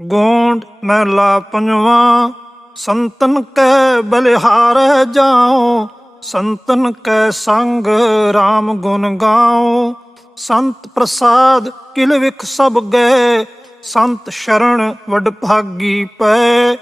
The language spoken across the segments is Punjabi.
ਗੋਂਡ ਮਹਿਲਾ ਪੰਜਵਾ, ਸੰਤਨ ਕੈ ਬਲਿਹਾਰੈ ਜਾਉ, ਸੰਤਨ ਕੈ ਸੰਗ RAM ਗੁਣ ਗਾਉ। ਸੰਤ ਪ੍ਰਸਾਦ ਕਿਲ ਵਿਖ ਸਭ ਗਏ, ਸੰਤ ਸ਼ਰਣ ਵਡ ਭਾਗੀ ਪੈ।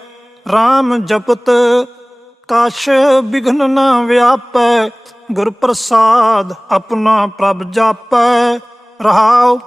RAM ਜਪਤ ਕਾਸ਼ ਬਿਘਨ ਨਾ ਵਿਆਪੈ, ਗੁਰ ਪ੍ਰਸਾਦ ਆਪਣਾ ਪ੍ਰਭ ਜਾਪੈ। ਰਹਾਉ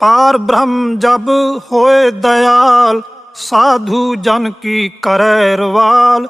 ਪਾਰ ਬ੍ਰਹਮ ਜਬ ਹੋਏ ਦਇਆਲ, ਸਾਧੂ ਜਨ ਕੀ ਕਰੈ ਰਵਾਲ।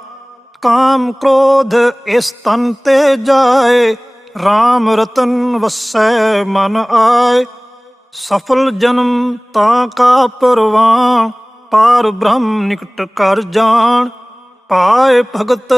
ਕਾਮ ਕ੍ਰੋਧ ਇਸ ਤਨ ਤੇ ਜਾਏ RAM ਰਤਨ ਵਸੈ ਮਨ ਆਏ। ਸਫਲ ਜਨਮ ਤਾਂ ਕਾ ਪਰਵਾਨ ਪਾਰ ਬ੍ਰਹਮ ਨਿਕਟ ਕਰ ਜਾਣ। ਪਾਏ ਭਗਤ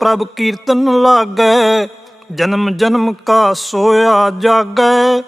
ਪ੍ਰਭ ਕੀਰਤਨ ਲਾਗੈ, ਜਨਮ ਜਨਮ ਕਾ ਸੋਇਆ ਜਾਗੈ।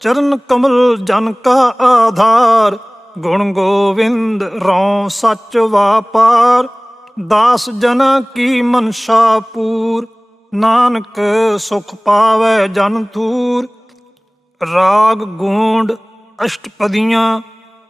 ਚਰਨ ਕਮਲ ਜਨ ਕਾ ਆਧਾਰ, ਗੁਣ ਗੋਵਿੰਦ ਰਉ ਸੱਚ ਵਾਪਾਰ, ਦਾਸ ਜਨਾ ਕੀ ਮਨਸ਼ਾ ਪੂਰ, ਨਾਨਕ ਸੁਖ ਪਾਵੈ ਜਨ ਥੂਰ ਰਾਗ ਗੂੰਡ ਅਸ਼ਟਪਦੀਆਂ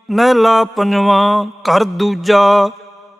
ਨਹਿਲਾ ਪੰਜਵਾਂ ਕਰ ਦੂਜਾ,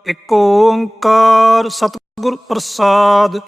ਇੱਕ ਓੰਕਾਰ ਸਤਿਗੁਰ ਪ੍ਰਸਾਦ।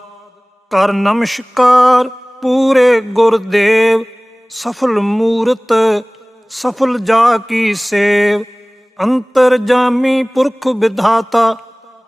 ਕਰ ਨਮਸਕਾਰ ਪੂਰੇ ਗੁਰਦੇਵ ਸਫਲ ਮੂਰਤ, ਸਫਲ ਜਾ ਕੀ ਸੇਵ। ਅੰਤਰ ਜਾਮੀ ਪੁਰਖ ਵਿਧਾਤਾ,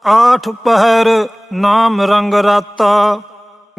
ਆਠ ਪਹਿਰ ਨਾਮ ਰੰਗ ਰਾਤਾ।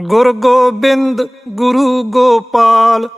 ਗੁਰ ਗੋਬਿੰਦ, ਗੁਰੂ ਗੋਪਾਲ,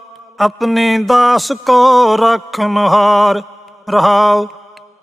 ਆਪਣੇ ਦਾਸ ਕੋ ਰਖਨ ਹਾਰ ਰਹਾਉ,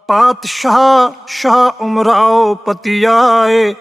ਪਾਤਸ਼ਾਹ, ਸ਼ਾਹ ਉਮਰਾਓ ਪਤਿਆਏ।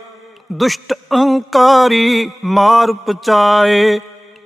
ਦੁਸ਼ਟ ਅਹੰਕਾਰੀ ਮਾਰ ਪਚਾਏ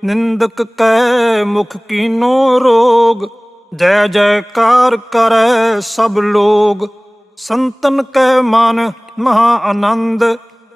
ਨਿੰਦਕ ਕੈ ਮੁਖ ਕੀਨੋ ਰੋਗ, ਜੈ ਜੈਕਾਰ ਕਰੈ ਸਭ ਲੋਗ। ਸੰਤਨ ਕੈ ਮਨ ਮਹਾ ਆਨੰਦ,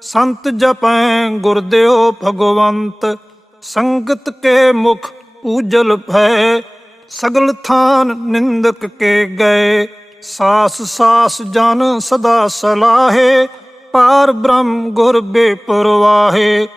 ਸੰਤ ਜਪੈ ਗੁਰਦੇਵ ਭਗਵੰਤ। ਸੰਗਤ ਕੇ ਮੁਖ ਪੂਜਲ ਭੈ, ਸਗਲ ਥਾਨ ਨਿੰਦਕ ਕੇ ਗਏ। ਸਾਸ ਸਾਸ ਜਨ ਸਦਾ ਸਲਾਹੇ, ਪਾਰ ਬ੍ਰਹਮ ਗੁਰ ਬੇਪਰਵਾਹੇ।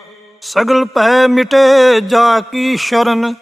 ਸਗਲ ਪੈ ਮਿਟੇ ਜਾ ਕੀ ਸ਼ਰਨ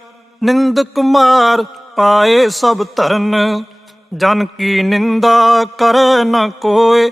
ਨਿੰਦਕ ਮਾਰ ਪਾਏ ਸਭ ਧਰਨ। ਜਨ ਕੀ ਨਿੰਦਾ ਕਰੈ ਨ ਕੋਇ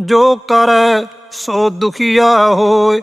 ਜੋ ਕਰੈ ਸੋ ਦੁਖੀਆ ਹੋਏ।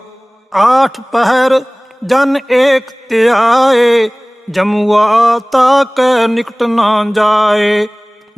ਆਠ ਪਹਿਰ ਜਨ ਏਕ ਧਿਆਏ, ਜਮੁਆ ਤਾਕ ਨਿਕਟ ਨਾ ਜਾਏ।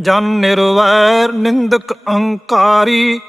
ਜਨ ਨਿਰਵੈਰ ਨਿੰਦਕ ਅਹੰਕਾਰੀ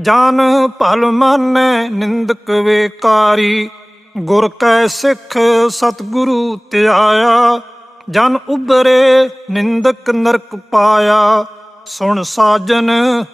ਜਨ ਭਲ ਮਨ ਨਿੰਦਕ ਵੇਕਾਰੀ। ਗੁਰ ਕੈ ਸਿੱਖ ਸਤਿਗੁਰੂ ਧਿਆਇਆ, ਜਨ ਉਬਰੇ ਨਿੰਦਕ ਨਰਕ ਪਾਇਆ। ਸੁਣ ਸਾਜਨ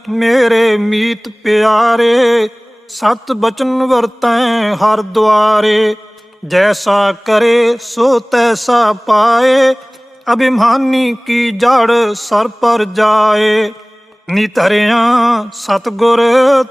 ਮੇਰੇ ਮੀਤ ਪਿਆਰੇ, ਸਤ ਬਚਨ ਵਰਤੈ ਹਰ ਦੁਆਰੇ। ਜੈਸਾ ਕਰੇ ਸੋ ਤੈਸਾ ਪਾਏ, ਅਭਿਮਾਨੀ ਕੀ ਜੜ ਸਰ ਪਰ ਜਾਏ। ਨਿਤਰਿਆ ਸਤਗੁਰ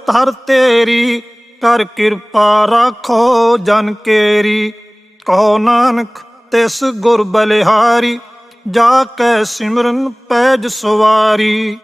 ਧਰ ਤੇਰੀ ਕਰ ਕਿਰਪਾ ਰਾਖੋ ਜਨ ਕੇਰੀ। ਕਹੋ ਨਾਨਕ, ਤਿਸ ਗੁਰ ਬਲਿਹਾਰੀ, ਜਾ ਕੈ ਸਿਮਰਨ ਪੈਜ ਸਵਾਰੀ।